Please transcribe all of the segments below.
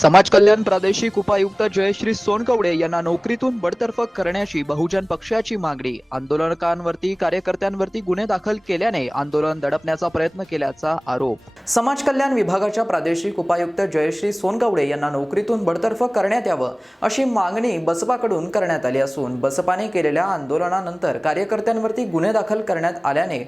समाज कल्याण प्रादेशिक उपायुक्त जयश्री सोनकवडे यांना नोकरीतून बडतर्फ करण्याची बहुजन पक्षाची मागणी. आंदोलनकांवरती कार्यकर्त्यांवरती गुन्हे दाखल केल्याने आंदोलन दडपण्याचा प्रयत्न केल्याचा आरोप. समाज कल्याण विभागाच्या प्रादेशिक उपायुक्त जयश्री सोनकवडे यांना नोकरीतून बडतर्फ करण्यात यावं अशी मागणी बसपाकडून करण्यात आली असून बसपाने केलेल्या आंदोलनानंतर कार्यकर्त्यांवरती गुन्हे दाखल करण्यात आल्याने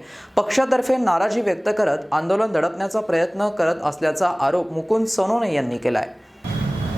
पक्षातर्फे नाराजी व्यक्त करत आंदोलन दडपण्याचा प्रयत्न करत असल्याचा आरोप मुकुंद सोनोने यांनी केलाय.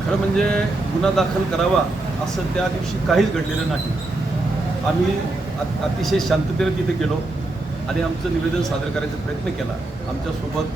खरं म्हणजे गुन्हा दाखल करावा असं त्या दिवशी काहीच घडलेलं नाही. आम्ही अतिशय शांततेने तिथे गेलो आणि आमचं निवेदन सादर करायचा प्रयत्न केला. आमच्यासोबत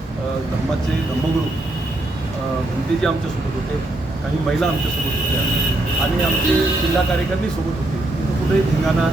धर्माचे धर्मगुरू भंतीजी भंतेजी आमच्यासोबत होते. काही महिला आमच्यासोबत होत्या. आणि आमचे जिल्हा कार्यकर्ते सोबत होते. तिथं कुठेही धिंगाणा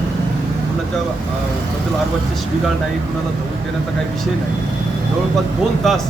कुणाच्या बद्दल आरवाजची शिबिगाळ नाही कुणाला धमक देण्याचा काही विषय नाही. जवळपास दोन तास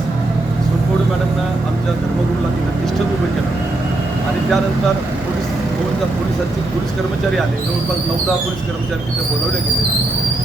सोनकोडे मॅडमना आमच्या धर्मगुरूला तिथं तिष्ठत उभे केलं. आणि त्यानंतर पोलीस दोनच्या पोलिसांचे पोलीस कर्मचारी आले. जवळपास नऊ दहा पोलीस कर्मचारी तिथं बोलवले गेले.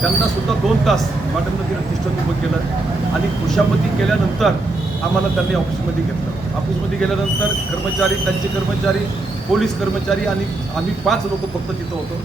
त्यांना सुद्धा दोन तास मॅडमनं तिथं उभं केलं आणि खुशामती केल्यानंतर आम्हाला त्यांनी ऑफिसमध्ये घेतलं. ऑफिसमध्ये गेल्यानंतर कर्मचारी त्यांचे कर्मचारी पोलीस कर्मचारी आणि आम्ही पाच लोक फक्त तिथं होतो.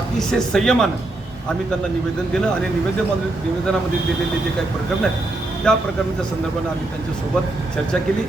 अतिशय संयमानं आम्ही त्यांना निवेदन दिलं आणि निवेदनामध्ये निवेदनामध्ये दिलेले जे काही प्रकरण आहेत त्या प्रकरणाच्या संदर्भानं आम्ही त्यांच्यासोबत चर्चा केली.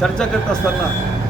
चर्चा करत असताना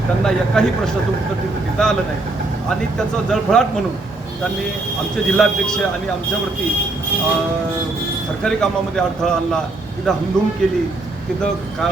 त्यांना एकाही प्रश्नाचं उत्तर तिथं देता आलं नाही. आणि त्याचं जळफळाट म्हणून त्यांनी आमचे जिल्हाध्यक्ष आणि आमच्यावरती सरकारी कामामध्ये अडथळा आणला. तिथं हमधूम केली. तिथं का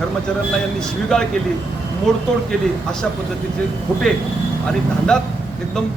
कर्मचाऱ्यांना यांनी शिवीगाळ केली मोडतोड केली अशा पद्धतीचे खोटे आणि धांदात एकदम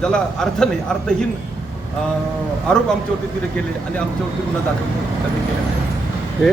ज्याला अर्थ नाही अर्थहीन आरोप आमच्यावरती तिथे केले आणि आमच्यावरती गुन्हा दाखल त्यांनी केले. नाही हे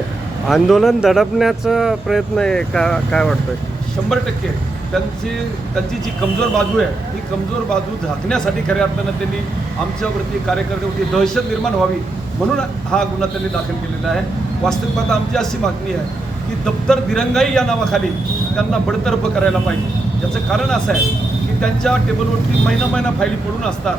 आंदोलन दडपण्याचा प्रयत्न आहे का काय वाटतंय? शंभर टक्के. त्यांची त्यांची जी कमजोर बाजू आहे ती कमजोर बाजू झाकण्यासाठी खऱ्या अर्थानं त्यांनी आमच्यावरती कार्यकर्त्यावरती दहशत निर्माण व्हावी म्हणून हा गुन्हा त्यांनी दाखल केलेला आहे. वास्तविक आमची अशी मागणी आहे की दप्तर दिरंगाई या नावाखाली त्यांना बडतर्फ करायला पाहिजे. याचं कारण असं आहे की त्यांच्या टेबलवरती महिना महिना फायली पडून असतात.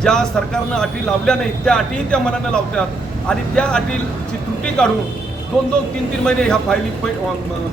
ज्या सरकारनं अटी लावल्या नाहीत त्या अटीही त्या मनानं लावतात आणि त्या अटीची त्रुटी काढून दोन दोन तीन तीन महिने ह्या फायली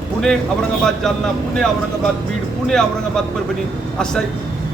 पुणे औरंगाबाद जालना पुणे औरंगाबाद बीड पुणे औरंगाबाद परभणी अशा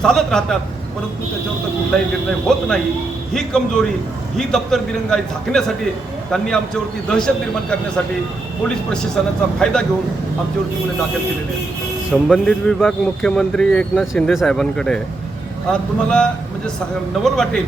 चालत राहतात. परंतु त्याच्यावर तर कुठलाही निर्णय होत नाही. ही कमजोरी ही दप्तर दिरंगाई झाकण्यासाठी त्यांनी आमच्यावरती दहशत निर्माण करण्यासाठी पोलीस प्रशासनाचा फायदा घेऊन आमच्यावरती गुन्हे दाखल केलेले आहेत. संबंधित विभाग मुख्यमंत्री एकनाथ शिंदे साहेबांकडे आहे. तुम्हाला म्हणजे सा- नवल वाटेल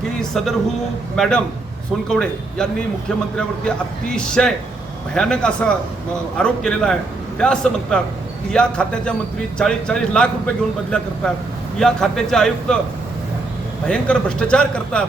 की सदरहू मॅडम सोनकवडे यांनी मुख्यमंत्र्यावरती अतिशय भयानक असा आरोप केलेला आहे. त्या असं म्हणतात की या खात्याच्या मंत्री चाळीस चाळीस लाख रुपये घेऊन बदल्या करतात. या खात्याचे आयुक्त भयंकर भ्रष्टाचार करतात.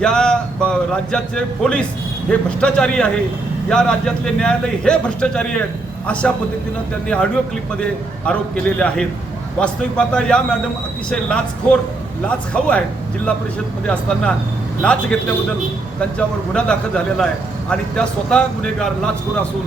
या ब- राज्याचे पोलीस हे भ्रष्टाचारी आहे. या राज्यातले न्यायालय हे भ्रष्टाचारी आहेत. अशा पद्धतीनं त्यांनी ऑडिओ क्लिपमध्ये आरोप केलेले आहेत. वास्तविक पाहता या मॅडम अतिशय लाचखोर लाच खाऊ आहेत. जिल्हा परिषदमध्ये असताना लाच घेतल्याबद्दल त्यांच्यावर गुन्हा दाखल झालेला आहे. आणि त्या स्वतः गुन्हेगार लाचखोर असून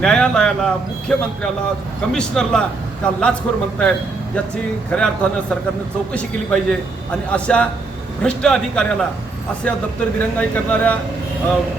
न्यायालयाला मुख्यमंत्र्याला कमिशनरला त्या लाचखोर म्हणतायत. याची खऱ्या अर्थानं सरकारनं चौकशी केली पाहिजे आणि अशा भ्रष्ट अधिकाऱ्याला अशा दप्तर दिरंगाई करणाऱ्या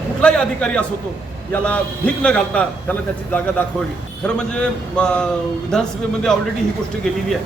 कुठलाही अधिकारी असो तो याला भीक न घालता त्याला त्याची जागा दाखवावी. खरं म्हणजे विधानसभेमध्ये ऑलरेडी ही गोष्ट गेलेली आहे.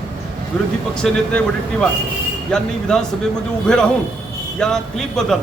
विरोधी पक्षनेते वडेट्टीवार यांनी विधानसभेमध्ये उभे राहून या क्लिपबद्दल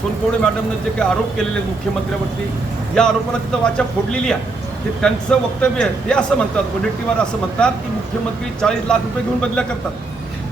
सोनकोडे मॅडमनं जे काही आरोप केलेले आहेत मुख्यमंत्र्यावरती या आरोपाला तिथं वाचा फोडलेली आहे. ते त्यांचं वक्तव्य आहे. ते असं म्हणतात वडेट्टीवार असं म्हणतात की मुख्यमंत्री चाळीस लाख रुपये घेऊन बदल्या करतात.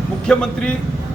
मुख्यमंत्री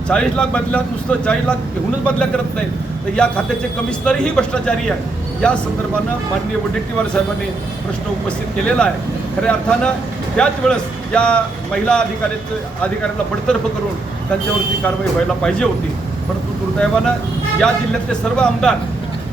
चाळीस लाख बदल्या नुसतं चाळीस लाख घेऊनच बदल्या करत नाही तर या खात्याचे कमिशनरही भ्रष्टाचारी आहे. या संदर्भानं माननीय वडेट्टीवार साहेबांनी प्रश्न उपस्थित केलेला आहे. खऱ्या अर्थानं त्याच वेळेस या महिला अधिकाऱ्याचं अधिकाऱ्याला बडतर्फ करून त्यांच्यावरती कारवाई व्हायला पाहिजे होती. परंतु दुर्दैवानं या जिल्ह्यातले सर्व आमदार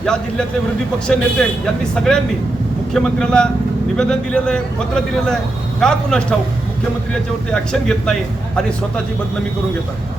या जिल्ह्यातले विरोधी पक्ष नेते यांनी सगळ्यांनी मुख्यमंत्र्याला निवेदन दिलेलं आहे पत्र दिलेलं आहे. का कुणास ठाऊक? मुख्यमंत्री याच्यावरती ॲक्शन घेत नाही आणि स्वतःची बदनामी करून घेतात.